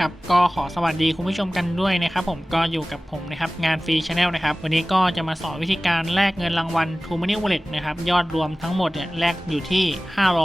นะครับก็ขอสวัสดีคุณผู้ชมกันด้วยนะครับผมก็อยู่กับผมนะครับงานฟรีชาแนลนะครับวันนี้ก็จะมาสอนวิธีการแลกเงินรางวัล t ู Money Wallet นะครับยอดรวมทั้งหมดเนี่ยแลกอยู่ที่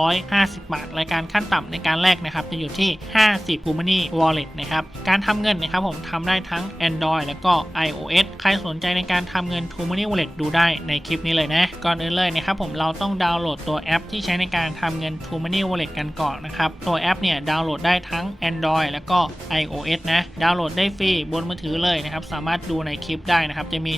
550 บาท รายการขั้นต่ำในการแลกนะครับจะอยู่ที่ 50 t ู Money Wallet นะครับการทำเงินนะครับผมทำได้ทั้ง Android แล้วก็ iOS ใครสนใจในการทำเงิน t ู Money Wallet ดูได้ในคลิปนี้เลยนะก่อนอื่นเลยนะครับผมเราต้องดาวน์โหลดตัวแอป ที่ใช้ในการทำเงิน t ู Money Wallet กันก่อนนะครับตัวแอปเนี่ยดาวน์โหลดได้ทั้ง Android แล้วก็ iOS นะ ดาวน์โหลดได้ฟรีบนมือถือเลยนะครับ สามารถดูในคลิปได้นะครับ จะมี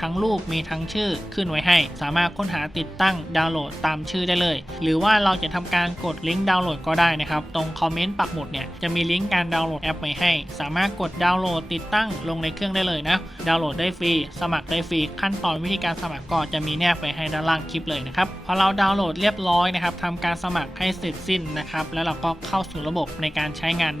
ทั้งรูปมีทั้งชื่อขึ้นไว้ให้ สามารถค้นหาติดตั้งดาวน์โหลดตามชื่อได้เลย หรือว่าเราจะทำการกดลิงก์ดาวน์โหลดก็ได้นะครับ ตรงคอมเมนต์ปักหมุดเนี่ยจะมีลิงก์การดาวน์โหลดแอปไว้ให้ สามารถกดดาวน์โหลดติดตั้งลงในเครื่องได้เลยนะ ดาวน์โหลดได้ฟรี สมัครได้ฟรี ขั้นตอนวิธีการสมัครก็จะมีแนบไปให้ด้านล่างคลิปเลยนะครับ พอเราดาวน์โหลดเรียบร้อยนะครับทำการสมัครให้เสร็จสิ้นนะครับ แล้วเราก็เข้าสู่ระบบในการใช้งานไ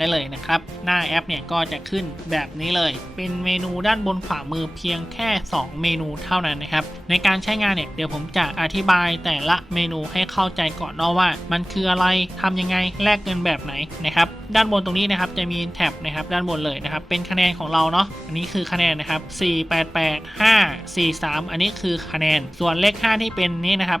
ด้เลยนะครับ หน้าแอปเนี่ยก็จะขึ้นแบบนี้เลย เป็นเมนูด้านบนขวามือเพียงแค่ 2 เมนูเท่านั้นนะครับ ในการใช้งานเนี่ยเดี๋ยวผมจะอธิบายแต่ละเมนูให้เข้าใจก่อนเนาะว่า มันคืออะไรทำยังไงแลกเงินแบบไหนนะครับ ด้านบนตรงนี้นะครับจะมีแท็บนะครับด้านบนเลยนะครับ เป็นคะแนนของเราเนาะอันนี้คือคะแนนนะครับ4 8 8 5 4 3 อันนี้คือคะแนน ส่วนเลข 5 ที่เป็นนี้นะครับ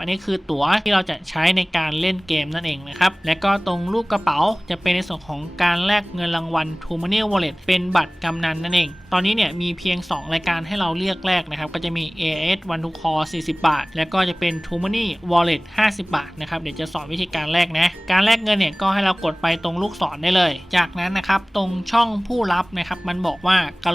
อันนี้คือตั๋วที่เราจะใช้ในการเล่นเกมนั่นเองนะครับ และก็ตรงรูปกระเป๋าจะเป็นในส่วนของการแลกเงินรางวัล t ู Money Wallet เป็นบัตรกำนันนั่นเอง ตอนนี้เนี่ยมีเพียง 2 รายการให้เราเลือกแลกนะครับ ก็จะมี AS One to Call 40 บาท แล้วก็จะเป็น t ู Money Wallet 50 บาทนะครับ เดี๋ยวจะสอนวิธีการแลกนะ การแลกเงินเนี่ยก็ให้เรากดไปตรงลูกศรได้เลย จากนั้นนะครับตรงช่องผู้รับนะครับ มันบอกว่ากา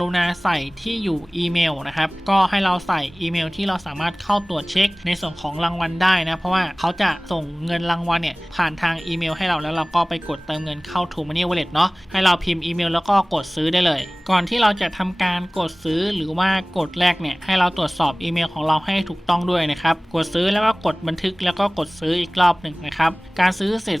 รุณาใส่ที่อยู่อีเมลนะครับ ก็ให้เราใส่อีเมลที่เราสามารถเข้าตรวจเช็ค ในส่วนของรางวัลได้นะ เพราะว่าเขาจะส่งเงินรางวัลเนี่ยผ่านทางอีเมลให้เราแล้วเราก็ไปกดเติมเงินเข้า t ู Money Wallet เนาะ ให้เราพิมพ์อีเมลแล้วแล้วก็กดซื้อได้เลย ก่อนที่เราจะทำการกดซื้อหรือว่ากดแรกเนี่ยให้เราตรวจสอบอีเมลของเราให้ถูกต้องด้วยนะครับ กดซื้อแล้วก็กดบันทึกแล้วก็กดซื้ออีกรอบหนึ่งนะครับ การซื้อเสร็จ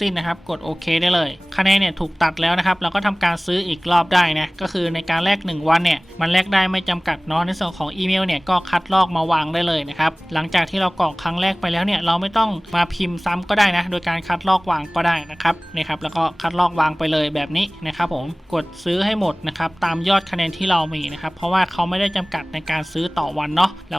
สิ้นนะครับ กดโอเคได้เลยคะแนนเนี่ยถูกตัดแล้วนะครับ เราก็ทำการซื้ออีกรอบได้นะก็คือในการแลก1 วันเนี่ยมันแลกได้ไม่จำกัดเนาะในส่วนของอีเมลเนี่ยก็คัดลอกมาวางได้เลยนะครับหลังจากที่เรากรอกครั้งแรกไปแล้วเนี่ยเราไม่ต้องมาพิมพ์ซ้ำก็ได้นะโดยการคัดลอกวางก็ได้นะครับนี่ครับแล้วก็คัดลอกวางไปเลยแบบนี้นะครับผมกดซื้อให้หมดนะครับตามยอดคะแนนที่เรามีนะครับเพราะว่าเขาไม่ได้จำกัดในการซื้อต่อวันเนาะแล้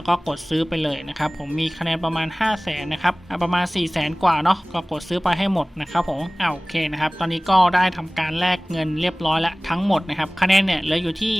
วก็กดซื้อไปเลยนะครับผมมีคะแนนประมาณ 5 0 0แสนนะครับอะประมาณ 4 0 0แสนกว่าเนาะก็กดซื้อไปให้หมดนะครับผมอ่าโอเคนะครับตอนนี้ก็ได้ทำการแลกเงินเรียบร้อยแล้วทั้งหมดนะครับคะแนนเนี่ยเหลืออยู่ที่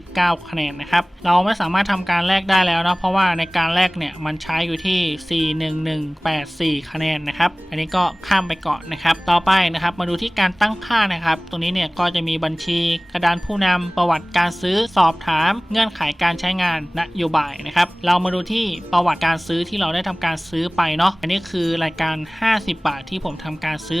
35,519 คะแนนนะครับเราไม่สามารถทำการแลกได้แล้วเนาะเพราะว่าในการแลกเนี่ยมันใช้อยู่ที่ 41184 คะแนนนะครับอันนี้ก็ข้ามไปก่อนนะครับต่อไปนะครับมาดูที่การตั้งค่านะครับตรงนี้เนี่ยก็จะมีบัญชี กระดานผู้นำประวัติการซื้อสอบถาม เงื่อนไขการใช้งานนโยบายนะครับ เรามาดูที่ประวัติการซื้อที่เราได้ทำการซื้อไปเนาะอันนี้คือรายการ 50 บาทที่ผมทำการซื้อ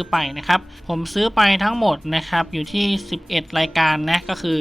ไปนะครับผมซื้อไปทั้งหมดนะครับอยู่ที่ 11 รายการนะก็คือ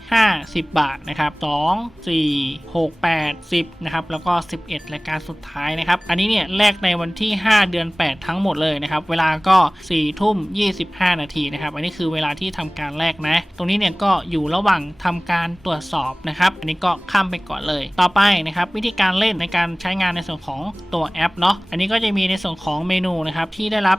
550 บาทนะครับ2 4 6 8 10นะครับแล้วก็ 11 รายการสุดท้ายนะครับ อันนี้เนี่ยแลกในวันที่ 5 เดือน 8 ทั้งหมดเลยนะครับ เวลาก็4ทุ่ม 25 นาทีนะครับ อันนี้คือเวลาที่ทำการแลกนะ ตรงนี้เนี่ยก็อยู่ระหว่างทำการตรวจสอบนะครับ อันนี้ก็ข้ามไปก่อนเลย ต่อไปนะครับวิธีการเล่นในการใช้งานในส่วนของตัวแอปเนาะ อันนี้ก็จะมีในส่วนของเมนูนะครับที่ได้รับ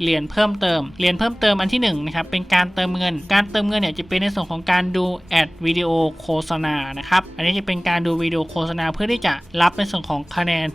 เหรียญเพิ่มเติม เหรียญเพิ่มเติมอันที่1นงนะครับเป็นการเติมเงิน การเติมเงินเนี่ยจะเป็นในส่วนของการดูแอดวิดีโอโฆษณานะครับ อันนี้จะเป็นการดูวิดีโอโฆษณาเพื่อที่จะรับในส่วนของคะแนน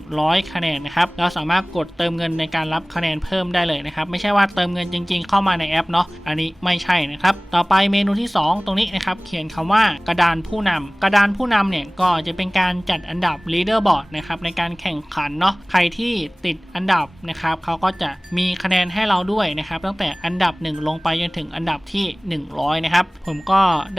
100 คะแนนนะครับ เราสามารถกดเติมเงินในการรับคะแนนเพิ่มได้เลยนะครับ ไม่ใช่ว่าเติมเงินจริง ๆ เข้ามาในแอปเนาะ อันนี้ไม่ใช่นะครับ ต่อไปเมนูที่ 2 ตรงนี้นะครับ เขียนคำว่ากระดานผู้นำกระดานผู้นำเนี่ยก็จะเป็นการจัดอันดับ leaderboard นะครับในการแข่งขันเนาะใครที่ติดอันดับนะครับเขาก็จะมีคะแนนให้เราด้วยนะครับ ตั้งแต่อันดับ 1 ลงไปจนถึงอันดับที่ 100 นะครับ ผมก็ไ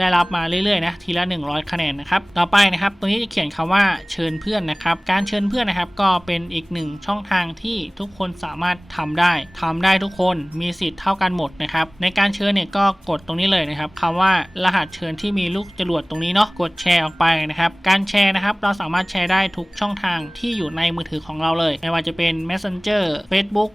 ด้รับมาเรื่อยๆนะทีละ 100 คะแนนนะครับ ต่อไปนะครับตรงนี้จะเขียนคำว่าเชิญเพื่อนนะครับการเชิญเพื่อนนะครับก็เป็นอีกหนึ่งช่องทางที่ทุกคนสามารถทำได้ทำได้ทุกคนมีสิทธิ์เท่ากันหมดนะครับในการเชิญเนี่ยก็กดตรงนี้เลยนะครับคำว่ารหัสเชิญที่มีลูกจรวดตรงนี้เนาะกดแชร์ออกไปนะครับการแชร์นะครับเราสามารถแชร์ได้ทุกช่องทางที่อยู่ในมือถือของเราเลย ไม่ว่าจะเป็น Messenger Facebook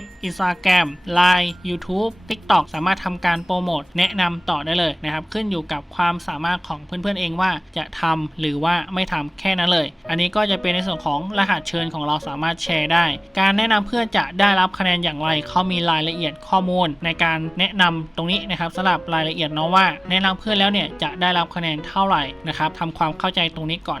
X Instagram Line YouTube TikTok สามารถทำการโปรโมทแนะนำต่อได้เลยนะครับขึ้นอยู่กับความสามารถของเพื่อนๆเองว่าจะทำหรือว่าไม่ทำแค่นั้นเลย อันนี้ก็จะเป็นในส่วนของรหัสเชิญของเราสามารถแชร์ได้ การแนะนำเพื่อนจะได้รับคะแนนอย่างไรเขามีรายละเอียดข้อมูลในการแนะนำตรงนี้นี้นะครับสำหรับรายละเอียดเนาะว่าแนะนำเพื่อนแล้วเนี่ยจะได้รับคะแนนเท่าไหร่นะครับทำความเข้าใจตรงนี้ก่อน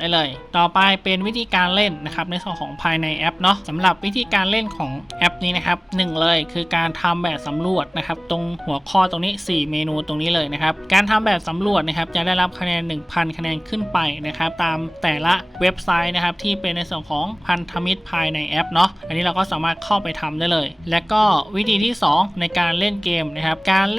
ได้เลย ต่อไปเป็นวิธีการเล่นนะครับในส่วนของภายในแอปเนาะสำหรับวิธีการเล่นของแอปนี้นะครับหนึ่งเลยคือการทำแบบสำรวจนะครับตรงหัวข้อตรงนี้ 4 เมนูตรงนี้เลยนะครับการทำแบบสำรวจนะครับจะได้รับคะแนน 1,000 คะแนนขึ้นไปนะครับตามแต่ละเว็บไซต์นะครับที่เป็นในส่วนของพันธมิตรภายในแอปเนาะอันนี้เราก็สามารถเข้าไปทำได้เลย และก็วิธีที่ 2 ในการเล่นเกมนะครับการเ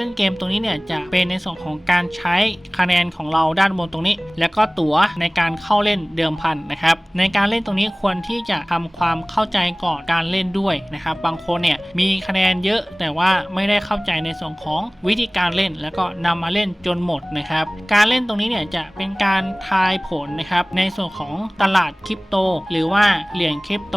ล่นเกมตรงนี้เนี่ยจะเป็นในส่วนของการใช้คะแนนของเราด้านบนตรงนี้ แล้วก็ตั๋วในการเข้าเล่นเดิมพันนะครับในการเล่นตรงนี้ควรที่จะทำความเข้าใจก่อนการเล่นด้วยนะครับบางคนเนี่ยมีคะแนนเยอะแต่ว่าไม่ได้เข้าใจในส่วนของวิธีการเล่น แล้วก็นำมาเล่นจนหมดนะครับการเล่นตรงนี้เนี่ยจะเป็นการทายผลนะครับในส่วนของตลาดคริปโต หรือว่าเหรียญคริปโต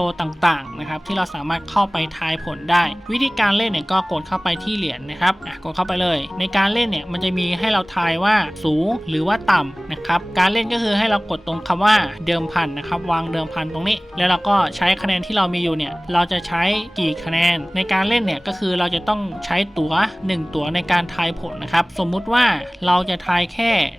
ต่างๆนะครับที่เราสามารถเข้าไปทายผลได้ วิธีการเล่นเนี่ยก็กดเข้าไปที่เหรียญนะครับกดเข้าไปเลย ในการเล่นเนี่ยมันจะมีให้เราทายว่าสูงหรือว่าต่ำนะครับการเล่นก็คือให้เรากดตรงคำว่าเดิมพันนะครับวางเดิมพันตรงนี้ แล้วเราก็ใช้คะแนนที่เรามีอยู่เนี่ยเราจะใช้กี่คะแนน ในการเล่นเนี่ยก็คือเราจะต้องใช้ตั๋ว1 ตั๋วในการทายผลนะครับสมมุติว่าเราจะทายแค่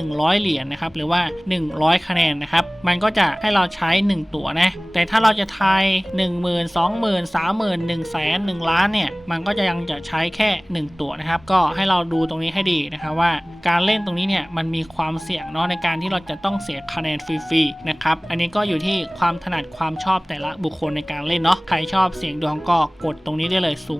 100 เหรียญนะครับหรือว่า 100 คะแนนนะครับมันก็จะให้เราใช้ 1 ตั๋วนะแต่ถ้าเราจะทาย 1 0 0 0 0 2 0 0 0 0 3 0 0 0 0 1 0 0 0 0 1แสน1ล้านเนี่ยมันก็จะยังจะใช้แค่ 1 ตั๋วนะครับก็ให้เราดูตรงนี้ให้ดีนะครับว่า การเล่นตรงนี้เนี่ยมันมีความเสี่ยงเนาะในการที่เราจะต้องเสียคะแนนฟรีๆนะครับอันนี้ก็อยู่ที่ความถนัดความชอบแต่ละบุคคลในการเล่นเนาะใครชอบเสียงดวงก็กดตรงนี้ได้เลยสู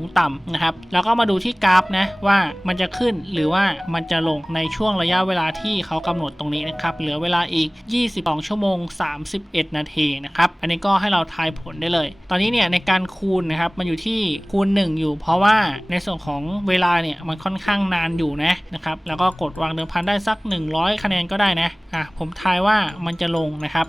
งต่ำนะครับแล้วก็มาดูที่กราฟนะว่ามันจะขึ้นหรือว่ามันจะลงในช่วงระยะเวลาที่เขากำหนดตรงนี้นะครับเหลือเวลาอีก 22 ชั่วโมง 31 นาทีนะครับอันนี้ก็ให้เราทายผลได้เลย ตอนนี้เนี่ยในการคูณนะครับมันอยู่ที่คูณ 1 อยู่ เพราะว่าในส่วนของเวลาเนี่ยมันค่อนข้างนานอยู่นะนะครับแล้วก็กดวางเดิมพันได้สัก 100 คะแนนก็ได้นะอะผมทายว่ามันจะลงนะครับ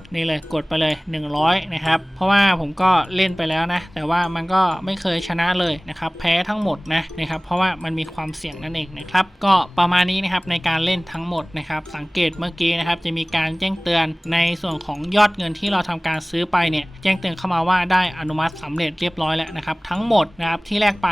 นี่เลยกดไปเลย 100 นะครับ เพราะว่าผมก็เล่นไปแล้วนะ แต่ว่ามันก็ไม่เคยชนะเลยนะครับ แพ้ทั้งหมดนะนะครับ เพราะว่ามันมีความเสี่ยงนั่นเองนะครับ ก็ประมาณนี้นะครับในการเล่นทั้งหมดนะครับ สังเกตเมื่อกี้นะครับ จะมีการแจ้งเตือนในส่วนของยอดเงินที่เราทำการซื้อไปเนี่ย แจ้งเตือนเข้ามาว่าได้อนุมัติสำเร็จเรียบร้อยแล้วนะครับ ทั้งหมดนะครับที่แรกไป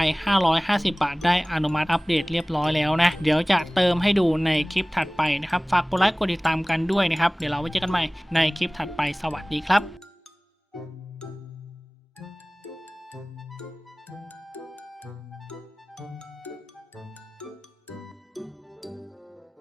550 บาท ได้อนุมัติอัปเดตเรียบร้อยแล้วนะ เดี๋ยวจะเติมให้ดูในคลิปถัดไปนะครับ ฝากกดไลค์กดติดตามกันด้วยนะครับ เดี๋ยวเราไว้เจอกันใหม่ในคลิปถัดไปสวัสดีครับ